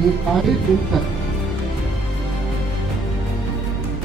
ये सारे दिन तक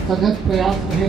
सघन प्रयास रहे।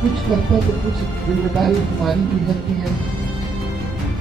कुछ कर्तव्य कुछ ज़िम्मेदारी हमारी भी रहती है।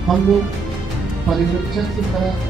हम लोग पर्यवेक्षण की तरह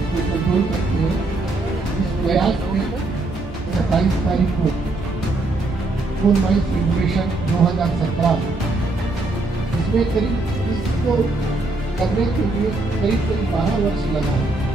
इसको कंट्रोल करते हैं। इस प्रयास में सत्ताईस तारीख को फ़ोन माइंस रेगुलेशन दो हज़ार सत्रह। इसमें करीब इसको करने के लिए करीब करीब बारह वर्ष लगा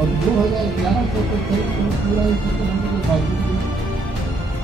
और दो हज़ार ग्यारह से तो करीब करीब पूरा इस होने के बावजूद भी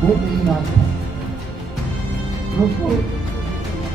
वो नहीं रहा था दोस्तों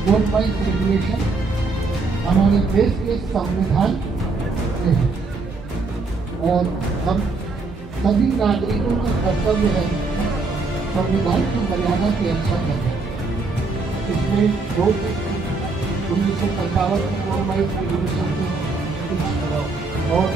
फ़ोन माइंस रेगुलेशन हमारे देश के संविधान से है। और हम सभी नागरिकों का कर्तव्य है संविधान की मर्यादा की रक्षा करना इसमें दो उन्नीस सौ सत्तावन की नॉर्माइज रेगुलेशन से और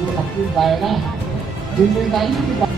जो अपनी दायरा है ज़िम्मेदारी की बात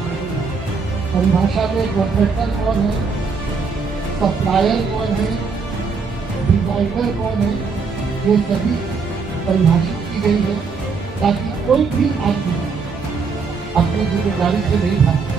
परिभाषा में कॉन्ट्रैक्टर कौन है सप्लायर कौन है डिज़ाइनर कौन है ये सभी परिभाषित की गई है ताकि कोई भी आदमी अपनी ज़िम्मेदारी से नहीं भाग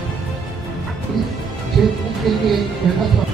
इस क्षेत्र के लिए कहना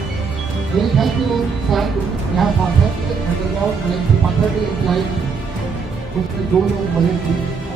ये था कि वो साथ यहाँ पाठक के अंडरग्राउंड बने पाठक के एम्प्लॉय उसमें दो लोग बने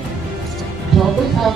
थे चौबीस साहब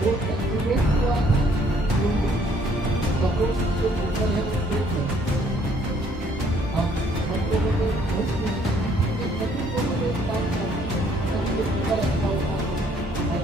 वो हुआ सपोर्ट जो होटल है वो हम लोगों ने बहुत सभी लोगों ने काम किया सबके ऊपर अच्छा होता और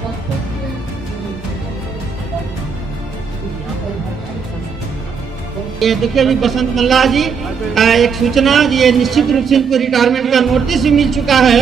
तब तक ये देखिए अभी बसंत मल्ला जी एक सूचना, ये निश्चित रूप से इनको रिटायरमेंट का नोटिस भी मिल चुका है।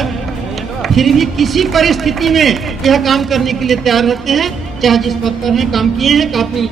फिर भी किसी परिस्थिति में यह काम करने के लिए तैयार रहते हैं, चाहे जिस पद पर हैं, काम किए हैं, काफ़ी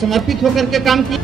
समर्पित होकर के काम किए।